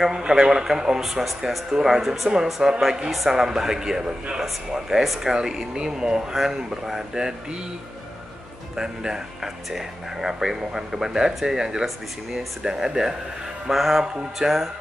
Wanakam, Kalewanakam, Om Swastiastu, Rajam Semang, selamat pagi, salam bahagia bagi kita semua. Guys Kali ini Mohan berada di Banda Aceh. Nah ngapain Mohan ke Banda Aceh? Yang jelas di sini sedang ada Mahapuja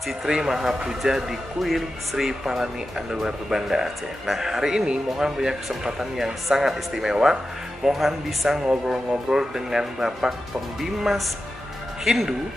Citri Mahapuja di Kuil Sri Palani Underwear Banda Aceh. Nah hari ini Mohan punya kesempatan yang sangat istimewa. Mohan bisa ngobrol-ngobrol dengan Bapak Pembimas Hindu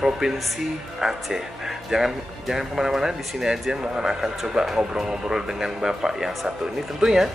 Provinsi Aceh. Jangan jangan ke mana-mana di sini aja. Mohon akan coba ngobrol-ngobrol dengan bapak yang satu ini tentunya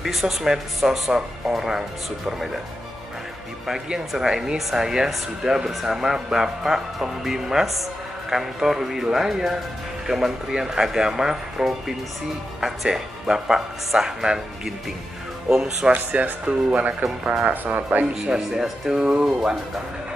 di sosmed sosok orang super Medan. Nah, di pagi yang cerah ini saya sudah bersama Bapak Pembimas Kantor Wilayah Kementerian Agama Provinsi Aceh, Bapak Sahnan Ginting. Om Swastiastu, Wanakem Pak, selamat pagi. Om Swastiastu, Wanakem.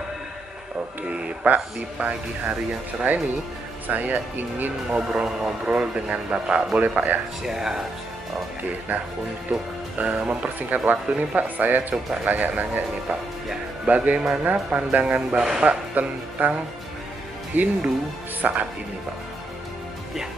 Pak, di pagi hari yang cerah ini saya ingin ngobrol-ngobrol dengan Bapak. Boleh, Pak ya? Siap. Oke. Nah, untuk uh, mempersingkat waktu nih, Pak, saya coba nanya-nanya ini, Pak. Ya. Bagaimana pandangan Bapak tentang Hindu saat ini, Pak? Ya.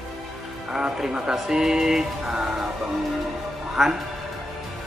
Uh, terima kasih, uh, Bang Mohan.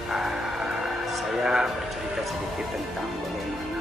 Uh, saya bercerita sedikit tentang bagaimana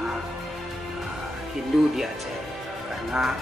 Hindu di Aceh karena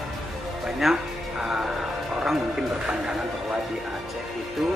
banyak uh, orang mungkin berpandangan bahwa di Aceh itu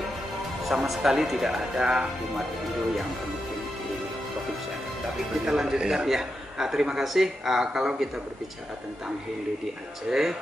sama sekali tidak ada umat Hindu yang bermukim di provinsi Aceh. Tapi kita lanjutkan ya. Uh, terima kasih. Uh, kalau kita berbicara tentang Hindu di Aceh,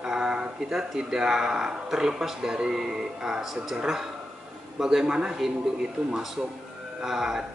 uh, kita tidak terlepas dari uh, sejarah bagaimana Hindu itu masuk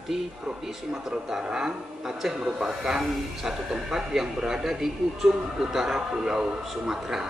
di Provinsi Sumatera Utara, Aceh merupakan satu tempat yang berada di ujung utara Pulau Sumatera,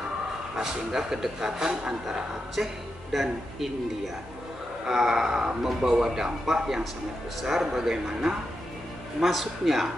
uh, sehingga kedekatan antara Aceh dan India uh, membawa dampak yang sangat besar bagaimana masuknya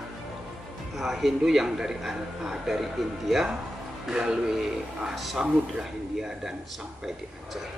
uh, Hindu yang dari dari India melalui uh, Samudra Hindia dan sampai di Aceh.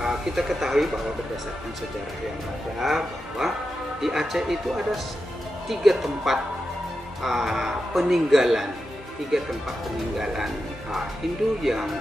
Kita ketahui bahwa berdasarkan sejarah yang ada bahwa di Aceh itu ada tiga tempat uh, peninggalan tiga tempat peninggalan uh, Hindu yang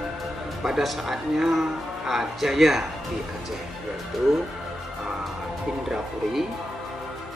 pada saatnya uh, jaya di Aceh yaitu uh, Indrapuri,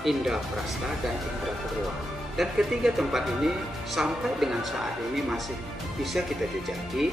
Indraprasta dan Indrapurwa. Dan ketiga tempat ini sampai dengan saat ini masih bisa kita jejaki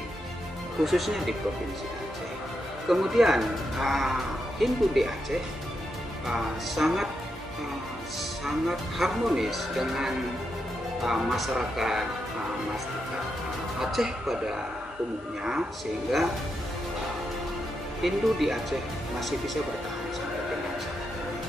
khususnya di provinsi Aceh. Kemudian uh, Hindu di Aceh uh, sangat sangat harmonis dengan uh, masyarakat uh, masyarakat uh, Aceh pada umumnya sehingga uh, Hindu di Aceh masih bisa bertahan sampai dengan saat ini.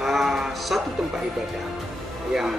Uh, satu tempat ibadah yang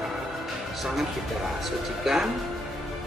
uh, sangat kita sucikan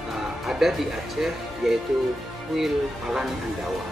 uh, ada di Aceh yaitu Kuil Palani Andawa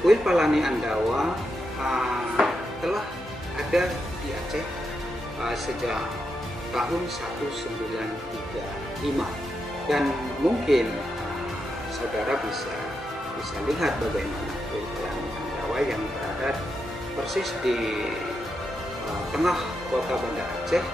Kuil Palani Andawa uh, telah ada di Aceh uh, sejak tahun 1935 dan mungkin uh, saudara bisa bisa lihat bagaimana Kuil Andawa yang berada persis di uh, tengah kota Banda Aceh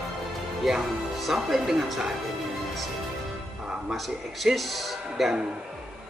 yang sampai dengan saat ini masih uh, masih eksis dan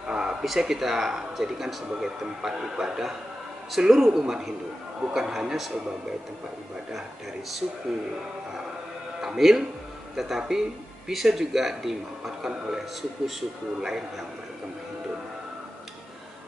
uh, bisa kita jadikan sebagai tempat ibadah seluruh umat Hindu, bukan hanya sebagai tempat ibadah dari suku uh, Tamil, tetapi bisa juga dimanfaatkan oleh suku-suku lain yang beragama Hindu.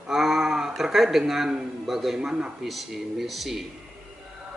Uh, terkait dengan bagaimana visi misi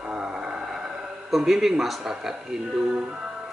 uh, pembimbing masyarakat Hindu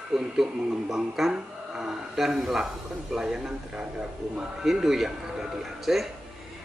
untuk mengembangkan uh, dan melakukan pelayanan terhadap umat Hindu yang ada di Aceh,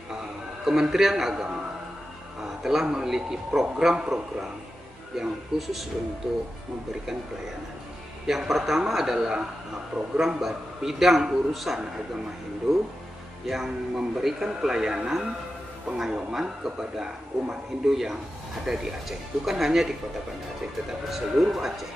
uh, Kementerian Agama uh, telah memiliki program-program yang khusus untuk memberikan pelayanan. Yang pertama adalah uh, program bidang urusan agama Hindu yang memberikan pelayanan pengayoman kepada umat Hindu yang ada di Aceh. Bukan hanya di kota Banda Aceh, tetapi seluruh Aceh.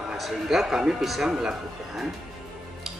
Uh, sehingga kami bisa melakukan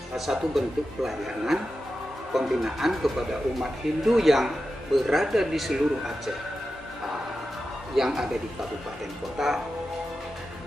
satu bentuk pelayanan pembinaan kepada umat Hindu yang berada di seluruh Aceh yang ada di kabupaten kota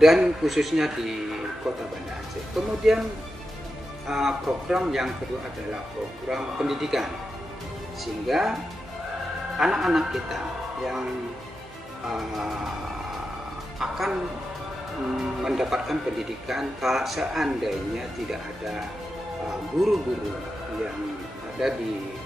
dan khususnya di kota Banda Aceh. Kemudian uh, program yang kedua adalah program pendidikan. sehingga anak-anak kita yang uh, akan mm, mendapatkan pendidikan seandainya tidak ada uh, guru-guru yang ada di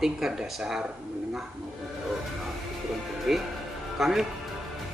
tingkat dasar menengah maupun perguruan tinggi kami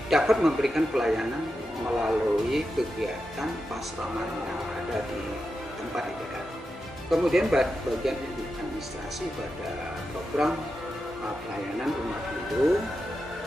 dapat memberikan pelayanan melalui kegiatan pasraman yang ada di tempat ibadah. Kemudian bagian administrasi pada program uh, pelayanan umat Hindu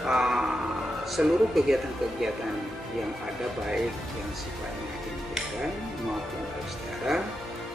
uh, seluruh kegiatan-kegiatan yang ada baik yang sifatnya intern maupun ekstern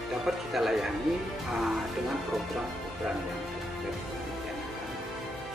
dapat kita layani uh, dengan program-program yang ada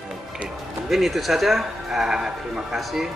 Oke. Mungkin itu saja. Uh, terima kasih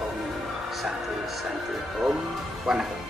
Om Santi Santi Om Wanakam.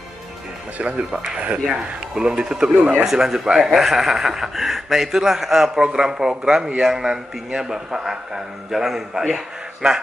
Masih lanjut Pak? Ya. Belum ditutup Belum, ya? Masih lanjut Pak. nah itulah eh, program-program yang nantinya Bapak akan jalanin Pak. Ya. Nah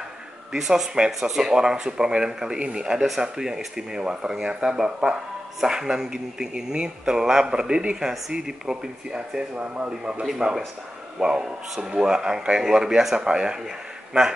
di sosmed sosok ya. orang Superman kali ini ada satu yang istimewa. Ternyata Bapak Sahnan Ginting ini telah berdedikasi di Provinsi Aceh selama 15, 15 tahun. Wow, sebuah angka yang ya. luar biasa Pak ya. ya. Nah,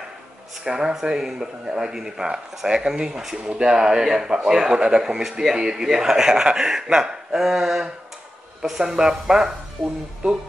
sekarang saya ingin bertanya lagi nih Pak. Saya kan nih masih muda ya, ya kan Pak, walaupun ya, ada kumis dikit ya, gitu ya. Pak ya. Nah, eh, pesan Bapak untuk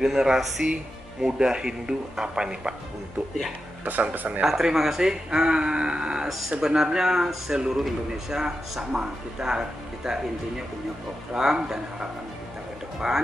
generasi muda Hindu apa nih Pak untuk ya. pesan-pesannya ah, Pak? Terima kasih. Uh, sebenarnya seluruh Indonesia sama. Kita kita intinya punya program dan harapan kita ke depan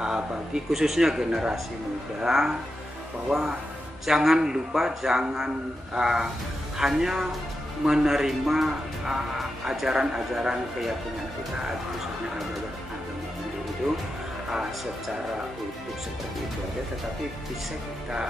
bagi khususnya generasi muda bahwa jangan lupa jangan uh, hanya menerima uh, ajaran-ajaran keyakinan kita khususnya ajaran agama Hindu itu uh, secara utuh seperti itu aja. Tetapi bisa kita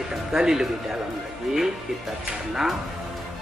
kita gali lebih dalam lagi kita cerna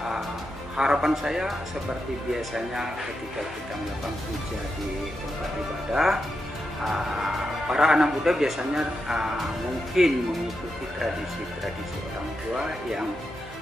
uh, harapan saya seperti biasanya ketika kita melakukan puja di tempat ibadah uh, para anak muda biasanya uh, mungkin mengikuti tradisi-tradisi orang tua yang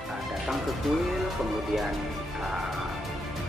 uh, datang ke kuil, kemudian uh,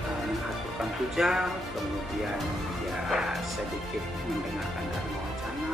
uh, mengaturkan puja, kemudian ya sedikit mendengarkan dharma wacana,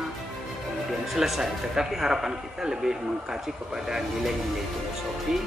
kemudian selesai. Tetapi harapan kita lebih mengkaji kepada nilai-nilai filosofi,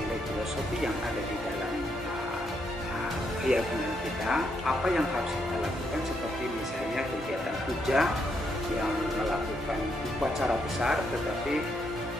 nilai filosofi yang ada di dalam keyakinan kita apa yang harus kita lakukan seperti misalnya kegiatan puja yang melakukan upacara besar tetapi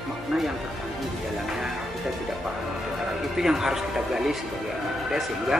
makna yang terkandung di dalamnya kita tidak paham itu yang harus kita gali sebagai anak muda sehingga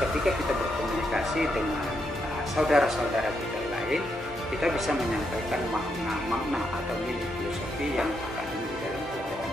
ketika kita berkomunikasi dengan uh, saudara-saudara kita lain kita bisa menyampaikan makna-makna atau nilai filosofi yang terkandung di dalam tersebut.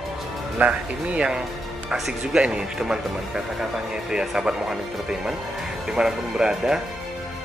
Nah ini yang asik juga ini teman-teman kata-katanya itu ya sahabat Mohan Entertainment di mana pun berada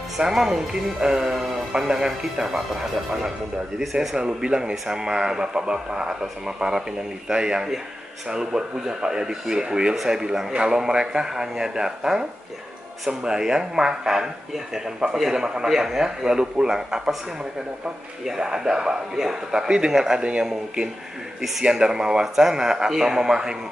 sama mungkin eh, pandangan kita pak terhadap ya. anak muda jadi saya selalu bilang nih sama bapak-bapak atau sama para penyandita yang ya. selalu buat puja pak ya di kuil-kuil saya bilang ya. kalau mereka hanya datang ya sembayang makan ya, ya kan Pak pasti ya, ada makan makannya ya, lalu pulang apa sih yang mereka dapat ya. nggak ada Pak gitu ya, tetapi dengan adanya mungkin isian dharma wacana atau ya. memahami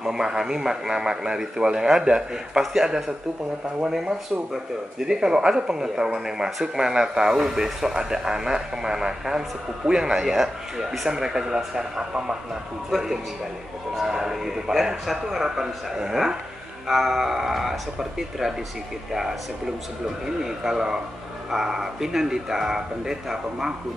memahami makna-makna ritual yang ada ya. pasti ada satu pengetahuan yang masuk Betul. jadi kalau ada pengetahuan ya. yang masuk mana tahu besok ada anak kemanakan sepupu yang nanya ya. Ya. bisa mereka jelaskan apa makna puja betul ini sekali betul nah, sekali gitu, Pak. dan satu harapan saya uh -huh uh, seperti tradisi kita sebelum-sebelum ini kalau uh, pinandita, pendeta, pemangku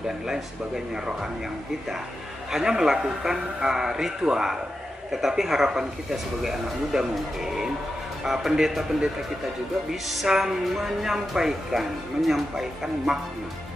dan lain sebagainya rohani yang kita hanya melakukan uh, ritual. Tetapi harapan kita sebagai anak muda mungkin pendeta-pendeta uh, kita juga bisa menyampaikan menyampaikan makna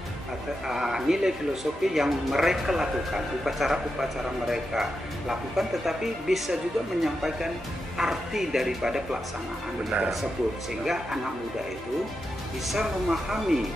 nilai filosofi yang mereka lakukan, upacara-upacara mereka lakukan, tetapi bisa juga menyampaikan arti daripada pelaksanaan Benar. tersebut, sehingga anak muda itu bisa memahami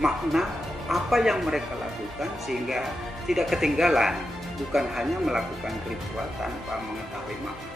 makna apa yang mereka lakukan, sehingga tidak ketinggalan, bukan hanya melakukan ritual tanpa mengetahui makna.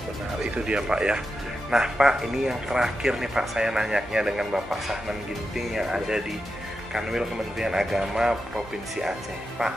Benar, itu dia Pak ya. Nah Pak, ini yang terakhir nih Pak, saya nanyanya dengan Bapak Sahnan Ginting yang ada di Kanwil Kementerian Agama Provinsi Aceh Pak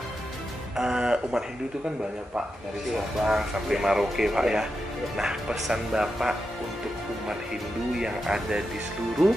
uh, umat Hindu itu kan banyak Pak dari ya. Sabang sampai ya. Maroke Pak ya. ya. Nah pesan Bapak untuk umat Hindu yang ada di seluruh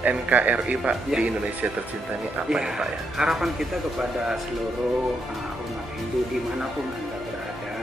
NKRI Pak Ya. di Indonesia tercinta ini apa Ya, ya Pak ya? harapan kita kepada seluruh uh, umat Hindu di mana pun anda berada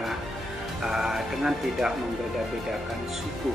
uh, dengan tidak membeda-bedakan suku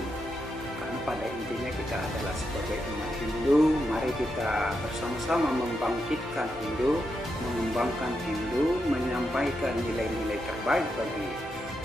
pada intinya kita adalah sebagai umat Hindu mari kita bersama-sama membangkitkan Hindu mengembangkan Hindu menyampaikan nilai-nilai terbaik bagi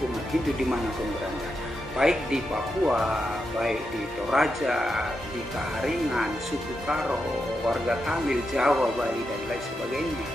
umat Hindu di mana pun berada baik di Papua, baik di Toraja, di Kaharingan, suku Karo, warga Tamil, Jawa, Bali, dan lain sebagainya.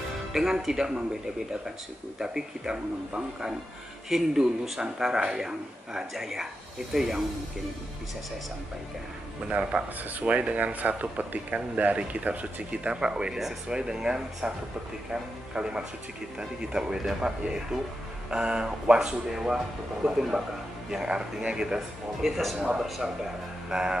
Dengan tidak membeda-bedakan suku, tapi kita mengembangkan Hindu Nusantara yang uh, jaya. Itu yang mungkin bisa saya sampaikan. Benar Pak, sesuai dengan satu petikan dari kitab suci kita Pak Weda. Sesuai dengan satu petikan kalimat suci kita di kitab Weda Pak, yaitu uh, Wasudewa Kutumbaka. yang artinya kita semua Kita bersaudara. semua bersaudara. Nah,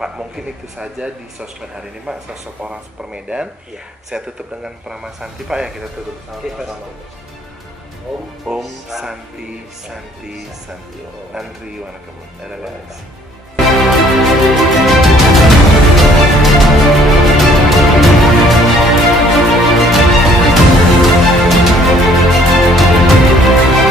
Pak mungkin itu saja di sosmed hari ini Pak, sosok orang super Medan. Ya, Saya tutup dengan pramasanti Pak ya, kita tutup kita sama-sama. Om, Om Santi Santi Santi. Nandri Wanakamu. Dadah guys.